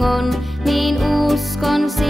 auringon, niin uskon siinä